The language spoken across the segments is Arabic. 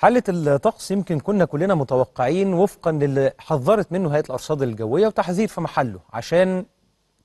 حالة الطقس يمكن كنا كلنا متوقعين وفقا للي حذرت منه هيئة الأرصاد الجوية وتحذير في محله عشان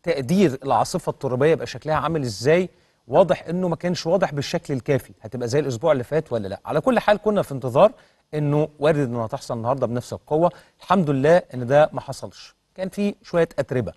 تقدير العاصفة الترابية يبقى شكلها عامل إزاي واضح إنه ما كانش واضح بالشكل الكافي. هتبقى زي الأسبوع اللي فات ولا لأ؟ على كل حال كنا في انتظار إنه وارد إنه هتحصل النهارده بنفس القوة. الحمد لله إن ده ما حصلش. كان في شوية أتربة.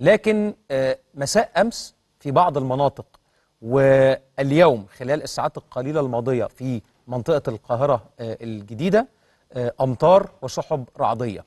لكن آه، مساء أمس في بعض المناطق واليوم خلال الساعات القليلة الماضية في منطقة القاهرة آه، الجديدة آه، أمطار وسحب رعدية.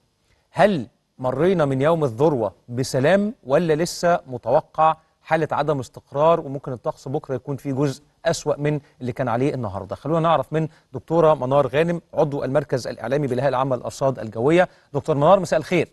هل مرينا من يوم الذروة بسلام ولا لسه متوقع حالة عدم استقرار وممكن الطقس بكرة يكون فيه جزء أسوأ من اللي كان عليه النهاردة؟ خلونا نعرف من دكتورة منار غانم عضو المركز الإعلامي بالهيئة العامة للأرصاد الجوية. دكتور منار مساء الخير.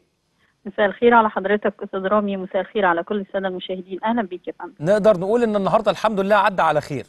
مساء الخير على حضرتك أستاذ رامي مساء الخير على كل السادة المشاهدين. أهلا بيك يا فندم. نقدر نقول إن النهارده الحمد لله عدى على خير.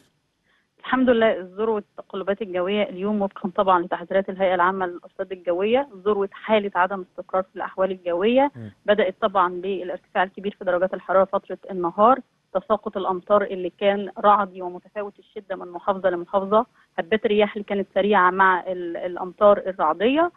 الحمد لله ذروه التقلبات الجوية اليوم وفقا طبعا لتحذيرات الهيئة العامة للأرصاد الجوية ذروة حالة عدم استقرار في الأحوال الجوية م. بدأت طبعا بالارتفاع الكبير في درجات الحرارة فترة النهار تساقط الأمطار اللي كان رعدي ومتفاوت الشدة من محافظة لمحافظة هبات الرياح اللي كانت سريعة مع ال- الأمطار الرعدية.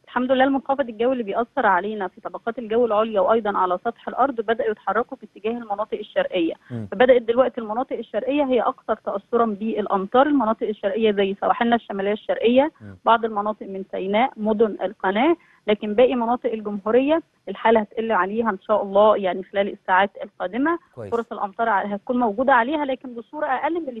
الحمد لله المنخفض الجوي اللي بيأثر علينا في طبقات الجو العليا وأيضا على سطح الأرض بدأوا يتحركوا في اتجاه المناطق الشرقية م. فبدأت دلوقتي المناطق الشرقية هي أكثر تاثرا بالأمطار المناطق الشرقية زي سواحلنا الشمالية الشرقية م. بعض المناطق من سيناء مدن القناة لكن باقي مناطق الجمهورية الحالة هتقل عليها إن شاء الله يعني خلال الساعات القادمة كويس فرص الأمطار هتكون موجودة عليها لكن بصورة أقل من اللي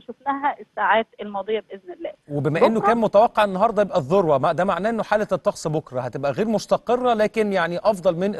شفناها الساعات الماضية بإذن الله وبما إنه؟ كان متوقع النهارده يبقى الذروة ده معناه إنه حالة الطقس بكرة هتبقى غير مستقرة لكن يعني أفضل من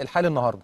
الحال النهارده.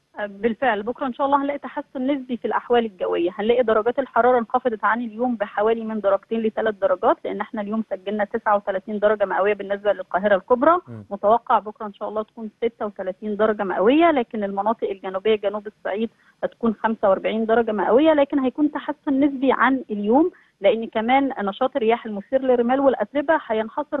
بالفعل. بكرة إن شاء الله هنلاقي تحسن نسبي في الأحوال الجوية. هنلاقي درجات الحرارة انخفضت عن اليوم بحوالي من درجتين لثلاث درجات لأن إحنا اليوم سجلنا 39 درجة مئوية بالنسبة للقاهرة الكبرى. م. متوقع بكرة إن شاء الله تكون 36 درجة مئوية لكن المناطق الجنوبية جنوب الصعيد هتكون 45 درجة مئوية لكن هيكون تحسن نسبي عن اليوم. لأن كمان نشاط الرياح المثير للرمال والأتربة هينحصر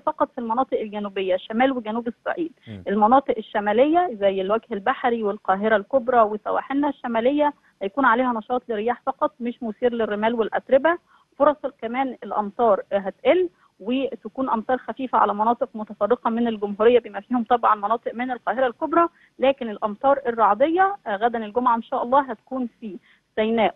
فقط في المناطق الجنوبية شمال وجنوب الصعيد. م. المناطق الشمالية زي الوجه البحري والقاهرة الكبرى وسواحلنا الشمالية هيكون عليها نشاط للرياح فقط مش مثير للرمال والأتربة. فرص كمان الأمطار هتقل وتكون أمطار خفيفة على مناطق متفرقة من الجمهورية بما فيهم طبعا مناطق من القاهرة الكبرى. لكن الأمطار الرعدية آه، غدا الجمعة إن شاء الله هتكون في سيناء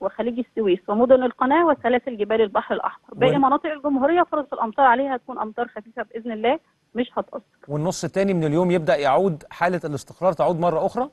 وخليج السويس ومدن القناة وسلاسل جبال البحر الأحمر. باقي مناطق الجمهورية فرص الأمطار عليها هتكون أمطار خفيفة بإذن الله مش هتأثر. والنص الثاني من اليوم يبدأ يعود حالة الاستقرار تعود مرة أخرى؟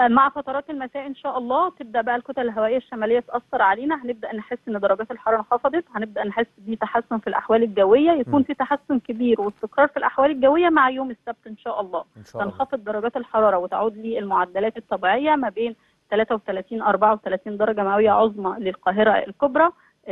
مع فترات المساء إن شاء الله تبدأ بقى الكتل الهوائية الشمالية تأثر علينا. هنبدأ نحس إن درجات الحرارة انخفضت هنبدأ نحس بتحسن في الأحوال الجوية. م. يكون في تحسن كبير واستقرار في الأحوال الجوية مع يوم السبت إن شاء الله. إن شاء الله. تنخفض درجات الحرارة وتعود للمعدلات الطبيعية ما بين 33 34 درجة مئوية عظمى للقاهرة الكبرى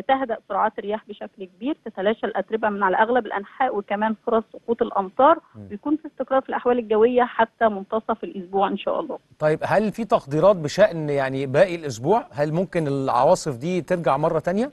تهدأ سرعات الرياح بشكل كبير تتلاشى الأتربة من على أغلب الأنحاء وكمان فرص سقوط الأمطار م. بيكون في استقرار في الأحوال الجوية حتى منتصف الأسبوع إن شاء الله. طيب هل في تقديرات بشأن يعني باقي الأسبوع؟ هل ممكن العواصف دي ترجع مرة تانية؟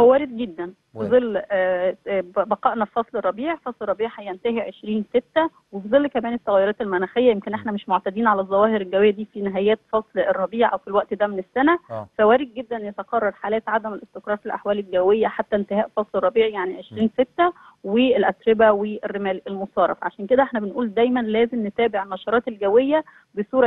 هو وارد جدا. في. ظل آه، آه، بقائنا في فصل الربيع فصل الربيع هينتهي 20 6 وفي ظل كمان التغيرات المناخية يمكن إحنا مش معتادين على الظواهر الجوية دي في نهايات فصل الربيع أو في الوقت ده من السنة. آه. فوارد جدا يتكرر حالات عدم الاستقرار في الأحوال الجوية حتى انتهاء فصل الربيع يعني 20 6 والأتربة والرمال المصارف. عشان كده إحنا بنقول دايما لازم نتابع النشرات الجوية بصورة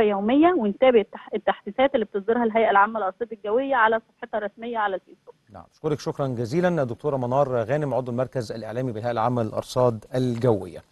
يومية ونتابع التح- التحديثات اللي بتصدرها الهيئة العامة للارصاد الجوية على صفحتها الرسمية على الفيسبوك. نعم أشكرك شكرا جزيلا دكتورة منار غانم عضو المركز الإعلامي بالهيئه العامه للارصاد الجوية.